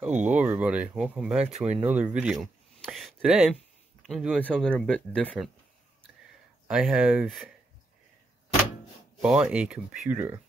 Hello everybody, welcome back to another video. Today, I'm doing something a bit different. I have bought a computer.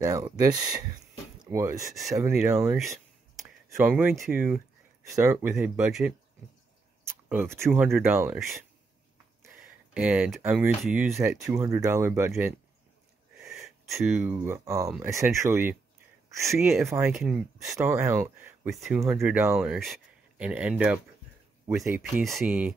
Now, this was $70, so I'm going to start with a budget of $200. And I'm going to use that $200 budget to um, essentially see if I can start out with $200 and end up with a PC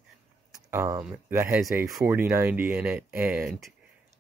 um, that has a 4090 in it and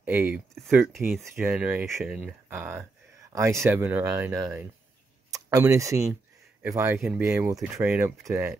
a 13th generation uh, i7 or i9. I'm going to see if I can be able to trade up to that.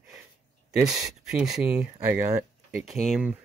This PC I got, it came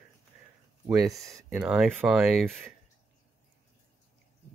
with an i5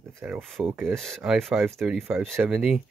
if that'll focus, i5 3570,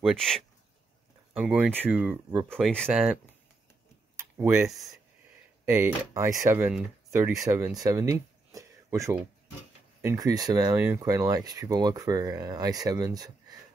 which I'm going to replace that with a i7 3770, which will increase the value quite a lot because people look for uh, i7s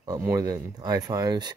a lot more than i5s.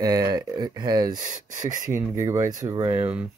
Uh, it has 16 gigabytes of RAM.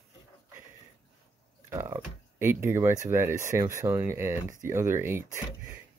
Uh, 8 gigabytes of that is Samsung, and the other 8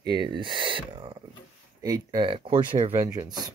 is uh, eight, uh, Corsair Vengeance.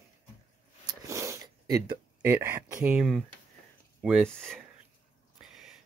It it came with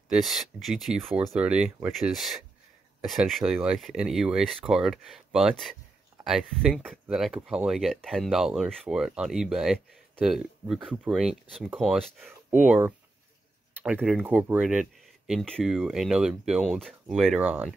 this GT430, which is essentially like an e-waste card, but I think that I could probably get ten dollars for it on eBay to recuperate some cost, or I could incorporate it into another build later on.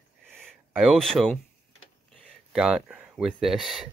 I also got with this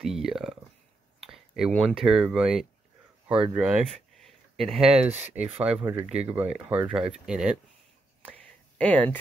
the uh, a one terabyte hard drive. It has a 500 gigabyte hard drive in it, and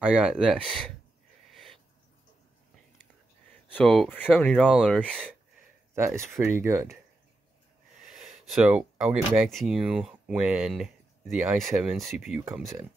I got this. So for seventy dollars, that is pretty good. So I'll get back to you when the i7 CPU comes in.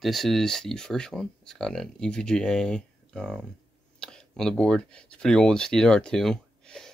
This is the first one. It's got an EVGA um, motherboard. It's pretty old. It's DDR2.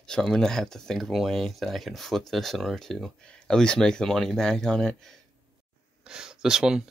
So I'm going to have to think of a way that I can flip this in order to at least make the money back on it. This one,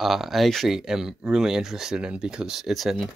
uh, I actually am really interested in because it's an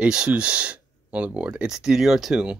Asus motherboard. It's DDR2,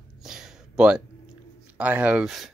but I have,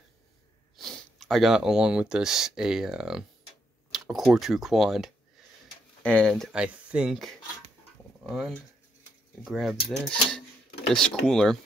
I got along with this a, uh, a Core 2 quad and I think, on, grab this. This cooler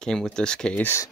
came with this case.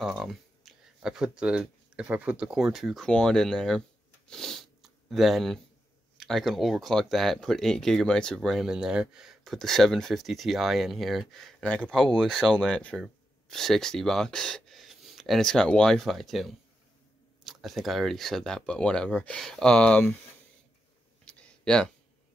Um, I put the, if I put the Core 2 quad in there, then I can overclock that, put 8 gigabytes of RAM in there, put the 750 Ti in here, and I could probably sell that for 60 bucks. And it's got Wi-Fi too. I think I already said that, but whatever. Um, yeah,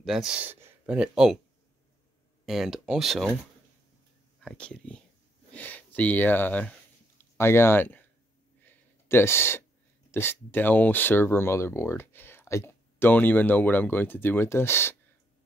that's about it. Oh, and also, hi kitty. The uh, I got this this Dell server motherboard. I don't even know what I'm going to do with this,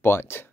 but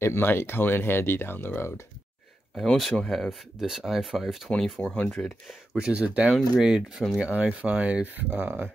it might come in handy down the road. I also have this i5 2400, which is a downgrade from the i5 uh,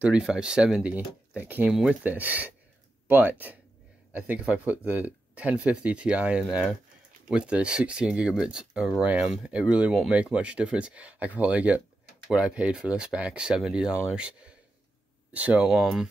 3570 that came with this. But I think if I put the 1050 Ti in there with the 16 gigabits of RAM, it really won't make much difference. I could probably get what I paid for this back, $70. So, um,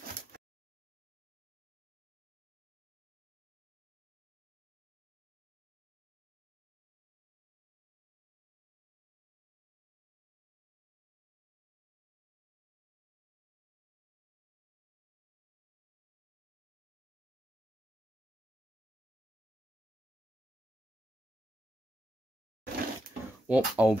well, I'll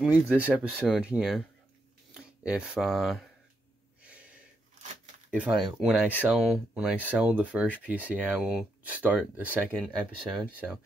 leave this episode here. If uh, if I when I sell when I sell the first PC, I will start the second episode. So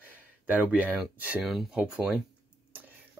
that'll be out soon, hopefully.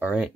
All right.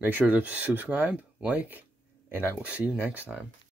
Make sure to subscribe, like, and I will see you next time.